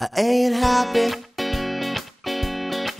happy,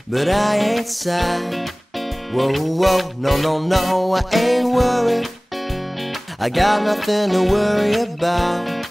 but I ain't sad. Whoa, whoa, no, no, no, I ain't worried. I got nothing to worry about.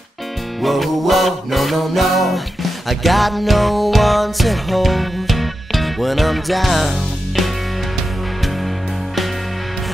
Whoa, whoa, no, no, no. I got no one to hold when I'm down.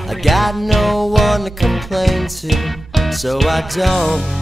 I got no one to complain to, so I don't.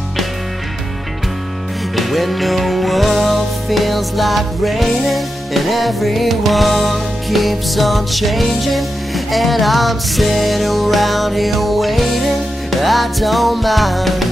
When the world feels like raining and everyone keeps on changing, and I'm sitting around here waiting, I don't mind.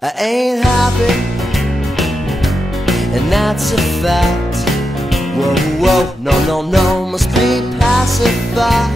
I ain't happy, and that's a fact. Whoa, whoa, no, no, no, must be pacified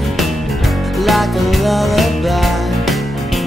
like a lullaby.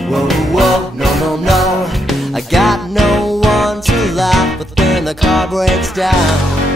Whoa, whoa, no, no, no, I got no one to laugh but then the car breaks down.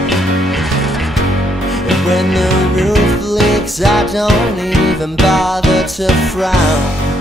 And when the roof leaks, I don't even bother to frown.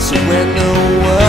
So when the world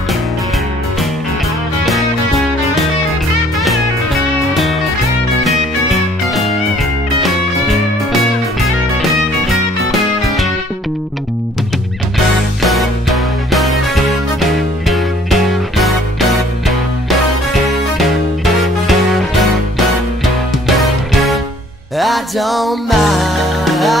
don't mind, no,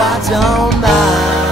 I don't mind,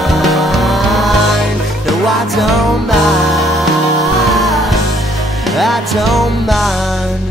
no, I don't mind, I don't mind.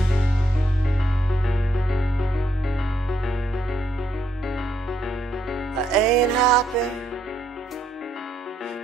I ain't happy,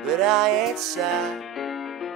but I ain't sad.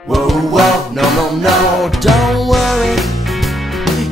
Whoa, whoa, no, no, no, don't worry.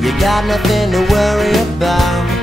You got nothing to worry about.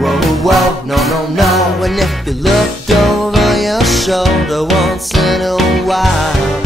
Whoa, whoa, no, no, no. And if you looked over your shoulder once in a while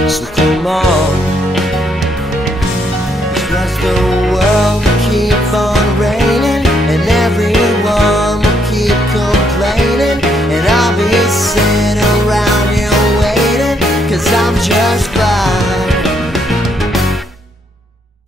So come on. Trust the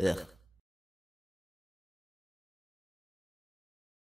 Ugh.